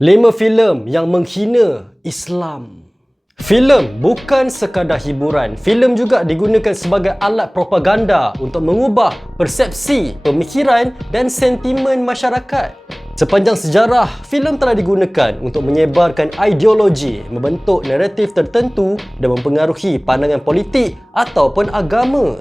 5 filem yang menghina Islam. Filem bukan sekadar hiburan. Filem juga digunakan sebagai alat propaganda untuk mengubah persepsi, pemikiran dan sentimen masyarakat. Sepanjang sejarah, filem telah digunakan untuk menyebarkan ideologi, membentuk naratif tertentu dan mempengaruhi pandangan politik ataupun agama.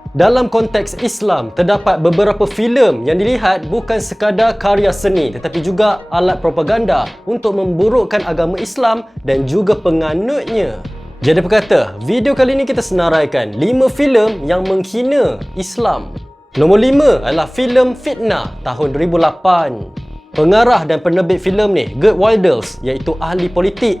Dalam konteks Islam, terdapat beberapa filem yang dilihat bukan sekadar karya seni tetapi juga alat propaganda untuk memburukkan agama Islam dan juga penganutnya. Jadi berkata, video kali ini kita senaraikan 5 filem yang menghina Islam. Nombor 5 adalah filem Fitnah tahun 2008. Pengarah dan penerbit filem ni, Gert Wilders, iaitu ahli politik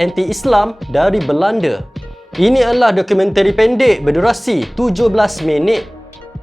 anti-Islam dari Belanda. Ini adalah dokumentari pendek berdurasi 17 minit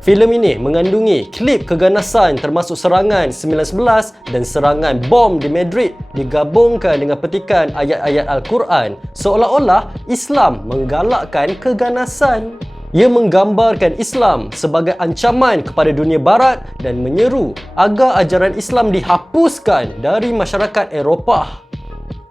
Filem ini mengandungi klip keganasan termasuk serangan 911 dan serangan bom di Madrid digabungkan dengan petikan ayat-ayat Al-Quran seolah-olah Islam menggalakkan keganasan. Ia menggambarkan Islam sebagai ancaman kepada dunia barat dan menyeru agar ajaran Islam dihapuskan dari masyarakat Eropah.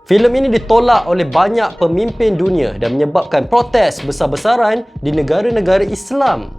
Filem ini ditolak oleh banyak pemimpin dunia dan menyebabkan protes besar-besaran di negara-negara Islam.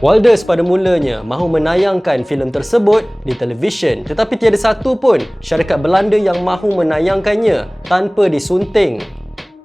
Walders pada mulanya mahu menayangkan filem tersebut di televisyen tetapi tiada satu pun syarikat Belanda yang mahu menayangkannya tanpa disunting.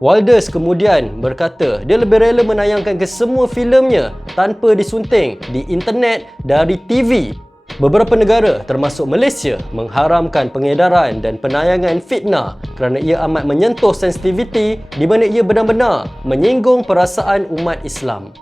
Walders kemudian berkata dia lebih rela menayangkan ke semua filemnya tanpa disunting di internet dari TV. Beberapa negara termasuk Malaysia mengharamkan pengedaran dan penayangan fitnah kerana ia amat menyentuh sensitiviti di mana ia benar-benar menyinggung perasaan umat Islam.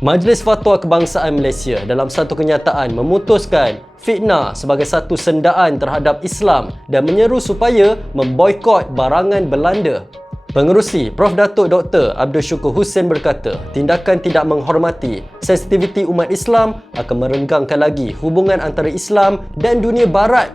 Majlis Fatwa Kebangsaan Malaysia dalam satu kenyataan memutuskan fitnah sebagai satu sendaan terhadap Islam dan menyeru supaya memboikot barangan Belanda. Pengerusi Prof Datuk Dr. Abdul Syukur Hussein berkata, tindakan tidak menghormati sensitiviti umat Islam akan merenggangkan lagi hubungan antara Islam dan dunia barat.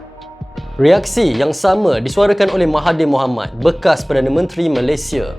Reaksi yang sama disuarakan oleh Mahathir Mohamad, bekas Perdana Menteri Malaysia.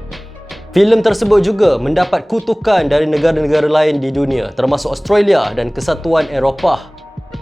Filem tersebut juga mendapat kutukan dari negara-negara lain di dunia termasuk Australia dan Kesatuan Eropah.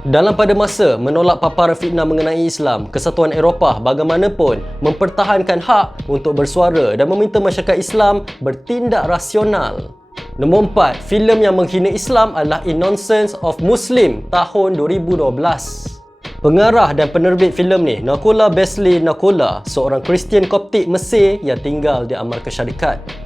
Dalam pada masa menolak paparan fitnah mengenai Islam, Kesatuan Eropah bagaimanapun mempertahankan hak untuk bersuara dan meminta masyarakat Islam bertindak rasional. Nombor 4, filem yang menghina Islam adalah In Nonsense of Muslim tahun 2012. Pengarah dan penerbit filem ni, Nakola Besley Nakola, seorang Kristian Koptik Mesir yang tinggal di Amerika Syarikat.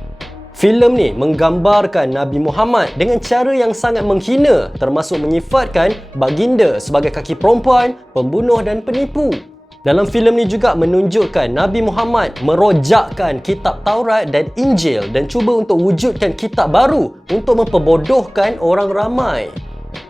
Filem ni menggambarkan Nabi Muhammad dengan cara yang sangat menghina termasuk menyifatkan baginda sebagai kaki perempuan, pembunuh dan penipu. Dalam filem ni juga menunjukkan Nabi Muhammad merojakkan kitab Taurat dan Injil dan cuba untuk wujudkan kitab baru untuk memperbodohkan orang ramai.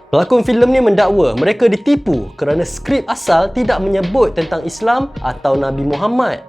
Pelakon filem ni mendakwa mereka ditipu kerana skrip asal tidak menyebut tentang Islam atau Nabi Muhammad.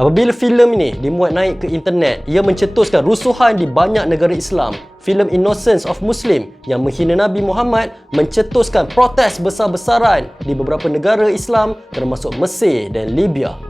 Apabila filem ini dimuat naik ke internet, ia mencetuskan rusuhan di banyak negara Islam. Filem Innocence of Muslim yang menghina Nabi Muhammad mencetuskan protes besar-besaran di beberapa negara Islam termasuk Mesir dan Libya.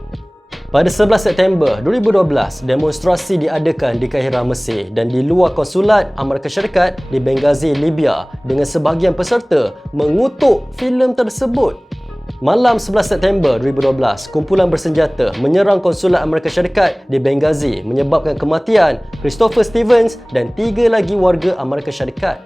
Pada 11 September 2012, demonstrasi diadakan di Kahira, Mesir dan di luar konsulat Amerika Syarikat di Benghazi, Libya dengan sebahagian peserta mengutuk filem tersebut. Malam 11 September 2012, kumpulan bersenjata menyerang konsulat Amerika Syarikat di Benghazi menyebabkan kematian Christopher Stevens dan tiga lagi warga Amerika Syarikat.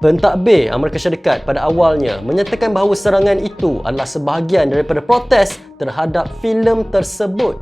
Pentadbir Amerika Syarikat pada awalnya menyatakan bahawa serangan itu adalah sebahagian daripada protes terhadap filem tersebut.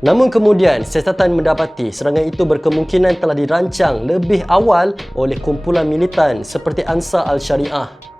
Namun kemudian, siasatan mendapati serangan itu berkemungkinan telah dirancang lebih awal oleh kumpulan militan seperti Ansar al-Syariah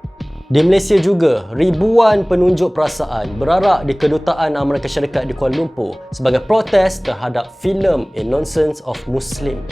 di Malaysia juga, ribuan penunjuk perasaan berarak di kedutaan Amerika Syarikat di Kuala Lumpur sebagai protes terhadap filem A Nonsense of Muslim.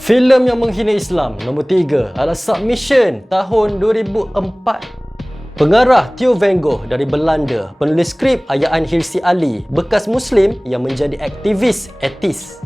Filem yang menghina Islam nombor tiga adalah Submission tahun 2004. Pengarah Theo Van Gogh dari Belanda, penulis skrip Ayaan Hirsi Ali, bekas Muslim yang menjadi aktivis etis.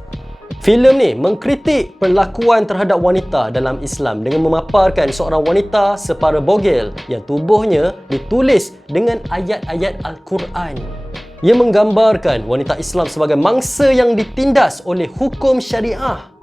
Filem ni mengkritik perlakuan terhadap wanita dalam Islam dengan memaparkan seorang wanita separa bogel yang tubuhnya ditulis dengan ayat-ayat Al-Quran. Ia menggambarkan wanita Islam sebagai mangsa yang ditindas oleh hukum syariah.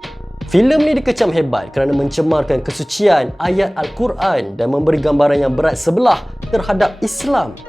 Filem ni dikecam hebat kerana mencemarkan kesucian ayat Al-Quran dan memberi gambaran yang berat sebelah terhadap Islam.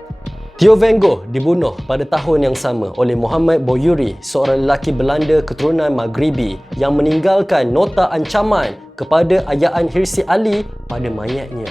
Theo Van Gogh dibunuh pada tahun yang sama oleh Muhammad Boyuri, seorang lelaki Belanda keturunan Maghribi yang meninggalkan nota ancaman kepada ayaan Hirsi Ali pada mayatnya.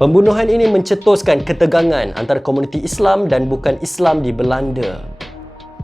Pembunuhan ini mencetuskan ketegangan antara komuniti Islam dan bukan Islam di Belanda.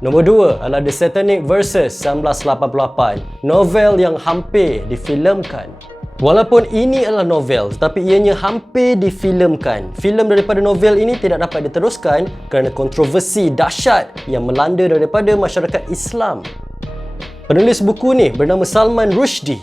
Nombor dua adalah The Satanic Verses 1988, novel yang hampir difilmkan. Walaupun ini adalah novel tetapi ianya hampir difilmkan. Filem daripada novel ini tidak dapat diteruskan kerana kontroversi dahsyat yang melanda daripada masyarakat Islam. Penulis buku ni bernama Salman Rushdie.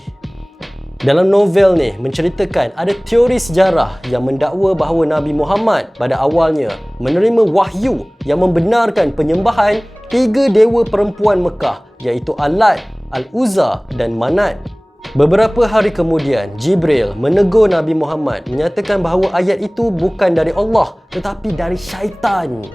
Dalam novel ni menceritakan ada teori sejarah yang mendakwa bahawa Nabi Muhammad pada awalnya menerima wahyu yang membenarkan penyembahan tiga dewa perempuan Mekah iaitu Alat, Al-Uzza dan Manat. Beberapa hari kemudian, Jibril menegur Nabi Muhammad menyatakan bahawa ayat itu bukan dari Allah tetapi dari syaitan.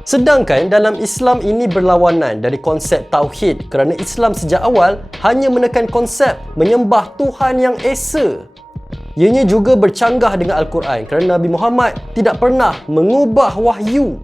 Sedangkan dalam Islam ini berlawanan dari konsep Tauhid kerana Islam sejak awal hanya menekan konsep menyembah Tuhan yang Esa. Ianya juga bercanggah dengan Al-Quran kerana Nabi Muhammad tidak pernah mengubah wahyu.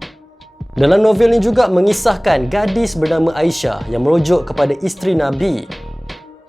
Dalam novel ini juga mengisahkan gadis bernama Aisyah yang merujuk kepada isteri Nabi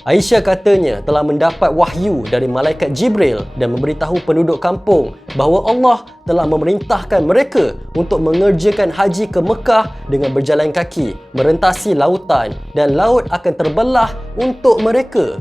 Aisyah katanya telah mendapat wahyu dari malaikat Jibril dan memberitahu penduduk kampung bahawa Allah telah memerintahkan mereka untuk mengerjakan haji ke Mekah dengan berjalan kaki, merentasi lautan dan laut akan terbelah untuk mereka.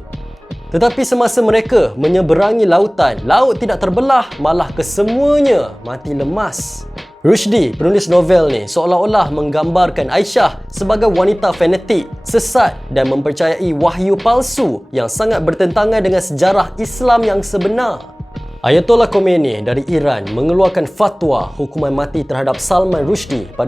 Tetapi semasa mereka menyeberangi lautan, laut tidak terbelah, malah kesemuanya mati lemas. Rushdie, penulis novel ni, seolah-olah menggambarkan Aisyah sebagai wanita fanatik, sesat dan mempercayai wahyu palsu yang sangat bertentangan dengan sejarah Islam yang sebenar. Ayatollah Khomeini dari Iran mengeluarkan fatwa hukuman mati terhadap Salman Rushdie pada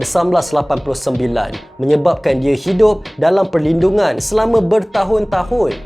1989 menyebabkan dia hidup dalam perlindungan selama bertahun-tahun.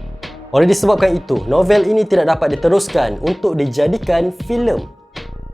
Oleh disebabkan itu, novel ini tidak dapat diteruskan untuk dijadikan filem.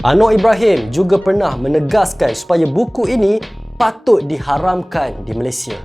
Anwar Ibrahim juga pernah menegaskan supaya buku ini patut diharamkan di Malaysia.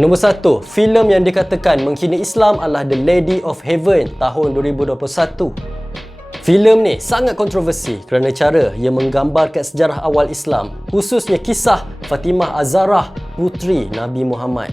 Nombor satu, filem yang dikatakan menghina Islam adalah The Lady of Heaven tahun 2021. Filem ni sangat kontroversi kerana cara ia menggambarkan sejarah awal Islam, khususnya kisah Fatimah Azarah, putri Nabi Muhammad.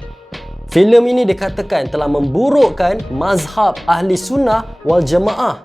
Filem ini dikatakan telah memburukkan mazhab ahli sunnah wal jamaah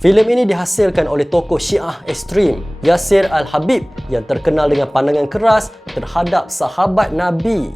Filem ini dihasilkan oleh tokoh Syiah ekstrim Yasir Al-Habib yang terkenal dengan pandangan keras terhadap sahabat Nabi.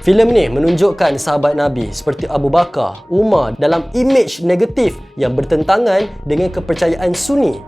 Filem ini menunjukkan sahabat Nabi seperti Abu Bakar, Umar dalam imej negatif yang bertentangan dengan kepercayaan Sunni.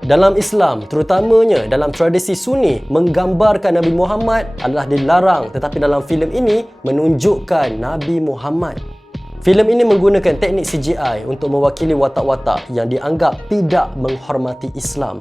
Dalam Islam, terutamanya dalam tradisi Sunni, menggambarkan Nabi Muhammad adalah dilarang tetapi dalam filem ini menunjukkan Nabi Muhammad. Filem ini menggunakan teknik CGI untuk mewakili watak-watak yang dianggap tidak menghormati Islam.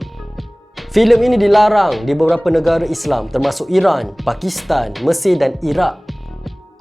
Filem ini dilarang di beberapa negara Islam termasuk Iran, Pakistan, Mesir dan Iraq.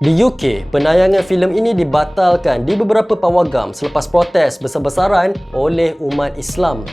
Di UK, penayangan filem ini dibatalkan di beberapa pawagam selepas protes besar-besaran oleh umat Islam.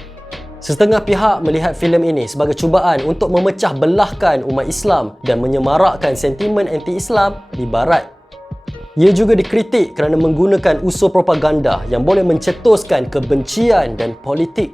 Setengah pihak melihat filem ini sebagai cubaan untuk memecah belahkan umat Islam dan menyemarakkan sentimen anti-Islam di barat ia juga dikritik kerana menggunakan unsur propaganda yang boleh mencetuskan kebencian dan politik.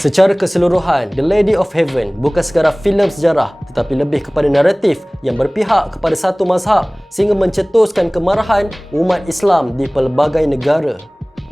Secara keseluruhan, The Lady of Heaven bukan sekadar filem sejarah tetapi lebih kepada naratif yang berpihak kepada satu mazhab sehingga mencetuskan kemarahan umat Islam di pelbagai negara.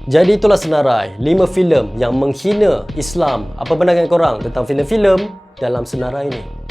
Jadi itulah senarai 5 filem yang menghina Islam. Apa pandangan korang tentang filem-filem dalam senarai ini?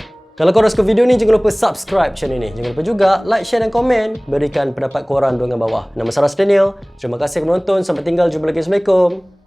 Kalau korang suka video ni, jangan lupa subscribe channel ni. Jangan lupa juga like, share dan komen. Berikan pendapat korang di bawah. Nama Sarah Daniel. Terima kasih kerana menonton. Sampai tinggal. Jumpa lagi. Assalamualaikum.